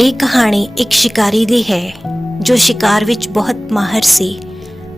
ਇਹ ਕਹਾਣੀ ਇੱਕ ਸ਼ਿਕਾਰੀ ਦੀ ਹੈ, ਜੋ ਸ਼ਿਕਾਰ ਵਿੱਚ ਬਹੁਤ ਮਾਹਰ ਸੀ।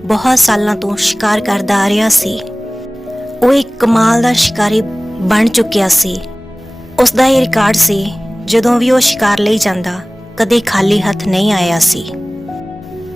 ਬਹੁਤ ਸਾਲਾਂ ਤੋਂ ਸ਼ਿਕਾਰ ਕਰਦਾ ਆ ਰਿਹਾ ਸੀ। ਉਹ ਇੱਕ ਕਮਾਲ ਦਾ ਸ਼ਿਕਾਰੀ ਬਣ ਚੁੱਕਿਆ ਸੀ। ਉਸ ਦਾ ਇਹ ਰਿਕਾਰਡ ਸੀ, ਜਦੋਂ ਵੀ ਉਹ ਸ਼ਿਕਾਰ ਲਈ ਜਾਂਦਾ, ਕਦੇ ਖਾਲੀ ਹੱਥ ਨਹੀਂ ਆਇਆ ਸੀ।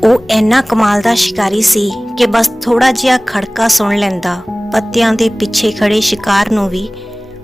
ਉਹ ਇੰਨਾ ਕਮਾਲ ਦਾ ਸ਼ਿਕਾਰੀ ਸੀ ਕਿ ਬਸ ਥੋੜਾ ਜਿਹਾ ਖੜਕਾ ਸੁਣ ਲੈਂਦਾ, ਪੱਤਿਆਂ ਦੇ ਪਿੱਛੇ ਖੜੇ ਸ਼ਿਕਾਰ ਨੂੰ ਵੀ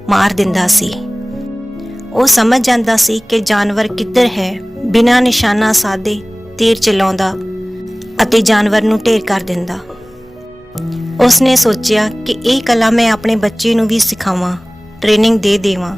ਮਾਰ ਦਿੰਦਾ ਸੀ। ਉਹ ਸਮਝ ਜਾਂਦਾ ਸੀ ਕਿ ਜਾਨਵਰ ਕਿੱਧਰ ਹੈ, ਬਿਨਾਂ ਨਿਸ਼ਾਨਾ ਸਾਧੇ ਤੀਰ ਚਲਾਉਂਦਾ ਅਤੇ ਜਾਨਵਰ ਨੂੰ ਢੇਰ ਕਰ ਦਿੰਦਾ। ਉਸਨੇ ਸੋਚਿਆ ਕਿ ਇਹ ਕਲਾ ਮੈਂ ਆਪਣੇ ਬੱਚੇ ਨੂੰ ਵੀ ਸਿਖਾਵਾਂ ਟ੍ਰੇਨਿੰਗ ਦੇ ਦੇਵਾਂ।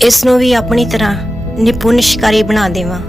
ਇਸ ਨੂੰ ਵੀ ਆਪਣੀ ਤਰ੍ਹਾਂ ਨਿਪੁੰਨ ਸ਼ਿਕਾਰੀ ਬਣਾ ਦੇਵਾਂ।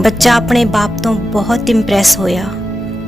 ਬੱਚਾ ਆਪਣੇ ਬਾਪ ਤੋਂ ਬਹੁਤ ਇੰਪ੍ਰੈਸ ਹੋਇਆ।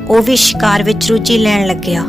ਉਹ ਵੀ ਸ਼ਿਕਾਰ ਵਿੱਚ ਰੁਚੀ ਲੈਣ ਲੱਗਿਆ।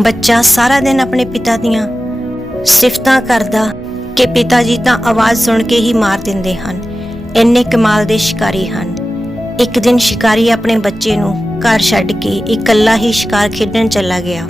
ਬੱਚਾ ਸਾਰਾ ਦਿਨ ਆਪਣੇ ਪਿਤਾ ਦੀਆਂ ਸਿਫਤਾਂ ਕਰਦਾ ਕਿ ਪਿਤਾ ਜੀ ਤਾਂ ਆਵਾਜ਼ ਸੁਣ ਕੇ ਹੀ ਮਾਰ ਦਿੰਦੇ ਹਨ। ਇੰਨੇ ਕਮਾਲ ਦੇ ਸ਼ਿਕਾਰੀ ਹਨ। ਇੱਕ ਦਿਨ ਸ਼ਿਕਾਰੀ ਆਪਣੇ ਬੱਚੇ ਨੂੰ ਘਰ ਛੱਡ ਕੇ ਇਕੱਲਾ ਹੀ ਸ਼ਿਕਾਰ ਖੇਡਣ ਚਲਾ ਗਿਆ।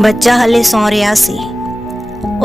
ਬੱਚਾ ਹਲੇ ਸੌਂ ਰਿਹਾ ਸੀ।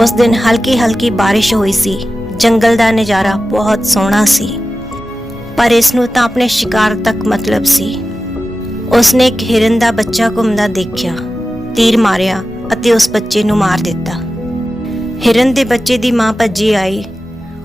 ਉਸ ਦਿਨ ਹਲਕੀ ਹਲਕੀ ਬਾਰਿਸ਼ ਹੋਈ ਸੀ। ਜੰਗਲ ਦਾ ਨਜ਼ਾਰਾ ਬਹੁਤ ਸੋਹਣਾ ਸੀ। ਪਰ ਇਸ ਨੂੰ ਤਾਂ ਆਪਣੇ ਸ਼ਿਕਾਰ ਤੱਕ ਮਤਲਬ ਸੀ। ਉਸਨੇ ਇੱਕ ਹਿਰਨ ਦਾ ਬੱਚਾ ਘੁੰਮਦਾ ਦੇਖਿਆ, ਤੀਰ ਮਾਰਿਆ ਅਤੇ ਉਸ ਬੱਚੇ ਨੂੰ ਮਾਰ ਦਿੱਤਾ। ਹਿਰਨ ਦੇ ਬੱਚੇ ਦੀ ਮਾਂ ਭੱਜੀ ਆਈ।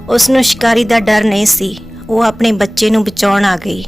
ਉਸ ਨੂੰ ਸ਼ਿਕਾਰੀ ਦਾ ਡਰ ਨਹੀਂ ਸੀ। ਉਹ ਆਪਣੇ ਬੱਚੇ ਨੂੰ ਬਚਾਉਣ ਆ ਗਈ।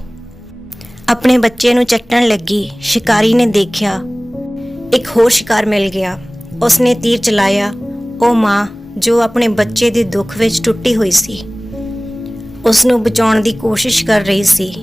ਆਪਣੇ ਬੱਚੇ ਨੂੰ ਚੱਟਣ ਲੱਗੀ। ਸ਼ਿਕਾਰੀ ਨੇ ਦੇਖਿਆ, ਇੱਕ ਹੋਰ ਸ਼ਿਕਾਰ ਮਿਲ ਗਿਆ। ਉਸਨੇ ਤੀਰ ਚਲਾਇਆ। ਉਹ ਮਾਂ, ਜੋ ਆਪਣੇ ਬੱਚੇ ਦੇ ਦੁੱਖ ਵਿੱਚ ਟੁੱਟੀ ਹੋਈ ਸੀ ਉਸ ਨੂੰ ਬਚਾਉਣ ਦੀ ਕੋਸ਼ਿਸ਼ ਕਰ ਰਹੀ ਸੀ।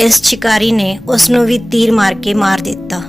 ਇਸ ਸ਼ਿਕਾਰੀ ਨੇ ਉਸ ਨੂੰ ਵੀ ਤੀਰ ਮਾਰ ਕੇ ਮਾਰ ਦਿੱਤਾ।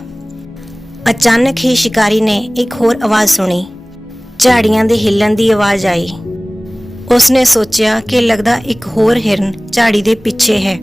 ਅਚਾਨਕ ਹੀ ਸ਼ਿਕਾਰੀ ਨੇ ਇੱਕ ਹੋਰ ਆਵਾਜ਼ ਸੁਣੀ। ਝਾੜੀਆਂ ਦੇ ਹਿੱਲਣ ਦੀ ਆਵਾਜ਼ ਆਈ। ਉਸਨੇ ਸੋਚਿਆ ਕਿ ਲੱਗਦਾ ਇੱਕ ਹੋਰ ਹਿਰਨ ਝਾੜੀ ਦੇ ਪਿੱਛੇ ਹੈ।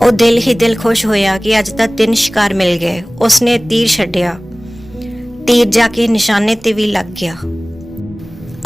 ਉਹ ਦਿਲ ਹੀ ਦਿਲ ਖੁਸ਼ ਹੋਇਆ ਕਿ ਅੱਜ ਤਾਂ ਤਿੰਨ ਸ਼ਿਕਾਰ ਮਿਲ ਗਏ। ਉਸਨੇ ਤੀਰ ਛੱਡਿਆ। ਤੀਰ ਜਾ ਕੇ ਨਿਸ਼ਾਨੇ ਤੇ ਵੀ ਲੱਗ ਗਿਆ।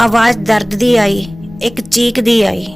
ਆਵਾਜ਼ ਦਰਦ ਦੀ ਆਈ, ਇੱਕ ਚੀਕ ਦੀ ਆਈ,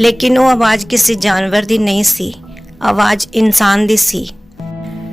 ਲੇਕਿਨ ਉਹ ਆਵਾਜ਼ ਕਿਸੇ ਜਾਨਵਰ ਦੀ ਨਹੀਂ ਸੀ। ਆਵਾਜ਼ ਇਨਸਾਨ ਦੀ ਸੀ।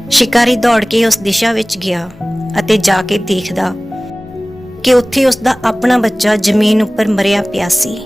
ਸ਼ਿਕਾਰੀ ਦੌੜ ਕੇ ਉਸ ਦਿਸ਼ਾ ਵਿੱਚ ਗਿਆ ਅਤੇ ਜਾ ਕੇ ਦੇਖਦਾ ਕਿ ਉੱਥੇ ਉਸ ਦਾ ਆਪਣਾ ਬੱਚਾ ਜ਼ਮੀਨ ਉੱਪਰ ਮਰਿਆ ਪਿਆ ਸੀ।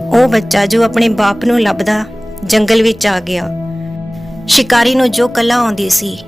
ਉਹ ਬੱਚਾ ਜੋ ਆਪਣੇ ਬਾਪ ਨੂੰ ਲੱਭਦਾ ਜੰਗਲ ਵਿੱਚ ਆ ਗਿਆ। ਸ਼ਿਕਾਰੀ ਨੂੰ ਜੋ ਕਲਾ ਆਉਂਦੀ ਸੀ,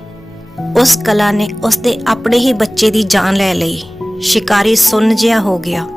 ਉਸ ਕਲਾ ਨੇ ਉਸ ਦੇ ਆਪਣੇ ਹੀ ਬੱਚੇ ਦੀ ਜਾਨ ਲੈ ਲਈ। ਸ਼ਿਕਾਰੀ ਸੁੰਨ ਜਿਹਾ ਹੋ ਗਿਆ।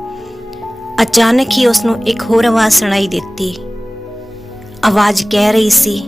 ਅਚਾਨਕ ਹੀ ਉਸ ਨੂੰ ਇੱਕ ਹੋਰ ਆਵਾਜ਼ ਸੁਣਾਈ ਦਿੱਤੀ। ਆਵਾਜ਼ ਕਹਿ ਰਹੀ ਸੀ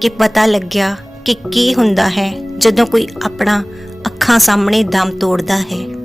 ਕਿ ਪਤਾ ਲੱਗਿਆ ਕਿ ਕੀ ਹੁੰਦਾ ਹੈ ਜਦੋਂ ਕੋਈ ਆਪਣਾ ਅੱਖਾਂ ਸਾਹਮਣੇ ਦਮ ਤੋੜਦਾ ਹੈ।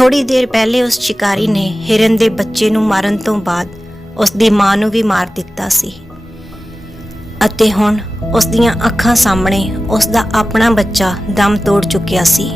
ਥੋੜੀ ਦੇਰ ਪਹਿਲੇ ਉਸ ਸ਼ਿਕਾਰੀ ਨੇ ਹਿਰਨ ਦੇ ਬੱਚੇ ਨੂੰ ਮਾਰਨ ਤੋਂ ਬਾਅਦ ਉਸ ਦੀ ਮਾਂ ਨੂੰ ਵੀ ਮਾਰ ਦਿੱਤਾ ਸੀ। ਅਤੇ ਹੁਣ ਉਸ ਦੀਆਂ ਅੱਖਾਂ ਸਾਹਮਣੇ ਉਸ ਦਾ ਆਪਣਾ ਬੱਚਾ ਦਮ ਤੋੜ ਚੁੱਕਿਆ ਸੀ।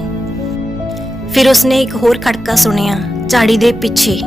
ਫਿਰ ਉਸਨੇ ਇੱਕ ਹੋਰ ਖੜਕਾ ਸੁਣਿਆ ਝਾੜੀ ਦੇ ਪਿੱਛੇ।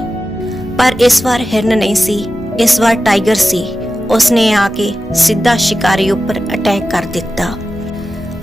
ਪਰ ਇਸ ਵਾਰ ਹਿਰਨ ਨਹੀਂ ਸੀ, ਇਸ ਵਾਰ ਟਾਈਗਰ ਸੀ। ਉਸਨੇ ਆ ਕੇ ਸਿੱਧਾ ਸ਼ਿਕਾਰੀ ਉੱਪਰ ਅਟੈਕ ਕਰ ਦਿੱਤਾ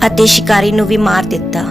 ਅਤੇ ਸ਼ਿਕਾਰੀ ਨੂੰ ਵੀ ਮਾਰ ਦਿੱਤਾ।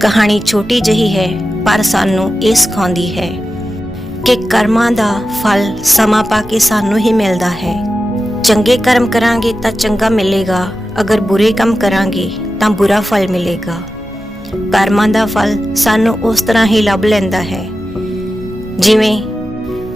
ਕਹਾਣੀ ਛੋਟੀ ਜਹੀ ਹੈ। ਪਰ ਸਾਨੂੰ ਇਹ ਸਿਖਾਉਂਦੀ ਹੈ ਕਿ ਕਰਮਾਂ ਦਾ ਫਲ ਸਮਾਂ ਪਾ ਕੇ ਸਾਨੂੰ ਹੀ ਮਿਲਦਾ ਹੈ। ਚੰਗੇ ਕਰਮ ਕਰਾਂਗੇ ਤਾਂ ਚੰਗਾ ਮਿਲੇਗਾ। ਅਗਰ ਬੁਰੇ ਕੰਮ ਕਰਾਂਗੇ ਤਾਂ ਬੁਰਾ ਫਲ ਮਿਲੇਗਾ। ਕਰਮਾਂ ਦਾ ਫਲ ਸਾਨੂੰ ਉਸ ਤਰ੍ਹਾਂ ਹੀ ਲੱਭ ਲੈਂਦਾ ਹੈ। ਜਿਵੇਂ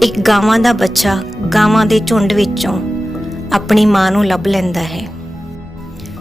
ਇੱਕ ਗਾਵਾਂ ਦਾ ਬੱਚਾ ਗਾਵਾਂ ਦੇ ਝੁੰਡ ਵਿੱਚੋਂ ਆਪਣੀ ਮਾਂ ਨੂੰ ਲੱਭ ਲੈਂਦਾ ਹੈ।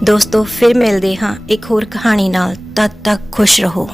ਦੋਸਤੋ, ਫਿਰ ਮਿਲਦੇ ਹਾਂ ਇੱਕ ਹੋਰ ਕਹਾਣੀ ਨਾਲ। ਤਦ ਤੱਕ ਖੁਸ਼ ਰਹੋ।